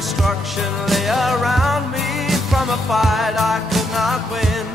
destruction lay around me from a fight I could not win.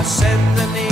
I said the name.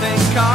nothing comes.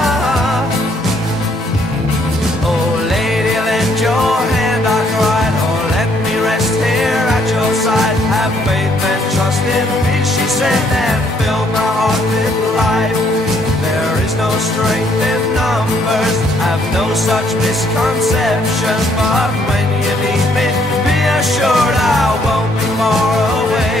have no such misconception, but when you need me, be assured I won't be far away.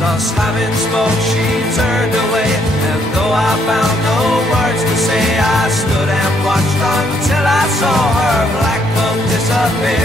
Thus having spoke, she turned away, and though I found no words to say, I stood and watched until I saw her black coat disappear.